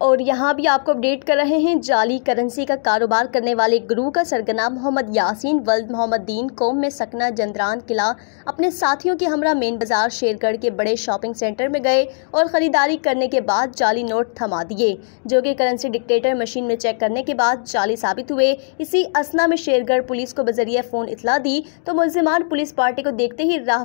और यहाँ भी आपको अपडेट कर रहे हैं, जाली करेंसी का कारोबार करने वाले गुरु का सरगना मोहम्मद यासीन वल्द मोहम्मद दीन कोम में सकना जंदरान किला। अपने साथियों के हमरा मेन बाज़ार शेरगढ़ के बड़े शॉपिंग सेंटर में गए और ख़रीदारी करने के बाद जाली नोट थमा दिए, जो कि करेंसी डिक्टेटर मशीन में चेक करने के बाद जाली साबित हुए। इसी असना में शेरगढ़ पुलिस को बजरिया फ़ोन इतला दी तो मुलजमान पुलिस पार्टी को देखते ही राह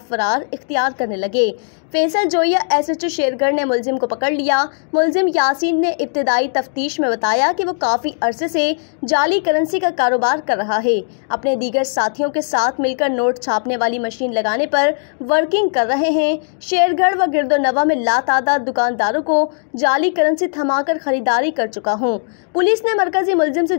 फरार इख्तियार करने लगे। फैसल जोया एस एच शेरगढ़ ने मुलजिम को पकड़ लिया। मुलजिम यासीन ने इब्तदाई तफ्तीश में बताया कि वो काफ़ी अरसे से जाली करेंसी का कारोबार कर रहा है। अपने दीगर साथियों के साथ मिलकर नोट छापने वाली मशीन लगाने पर वर्किंग कर रहे हैं। शेरगढ़ व गिरदोनवा में लातादाद दुकानदारों को जाली करेंसी थमाकर खरीदारी कर चुका हूँ। पुलिस ने मरकजी मुलजिम से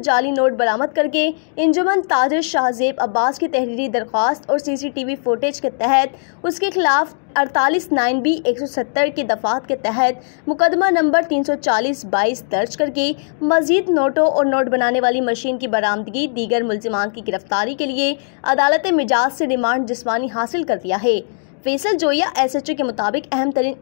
जाली नोट बरामद करके इंजुमन ताजर शाहजेब अब्बास की तहरीरी दरख्वास्त और सीसीटीवी फुटेज के तहत उसके खिलाफ अड़तालीस नाइन बी एक सौ सत्तर की दफात के तहत मुकदमा नंबर तीन सौ चालीस बाईस दर्ज करके मजीद नोटों और नोट बनाने वाली मशीन की बरामदगी दीगर मुलजमान की गिरफ्तारी के लिए अदालत मिजाज से रिमांड जिसमानी हासिल कर दिया है। Faisal Zoya S H O के मुताबिक अहम तरीन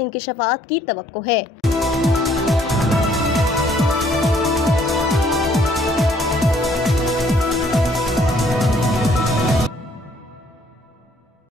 इनकशफात की तो है।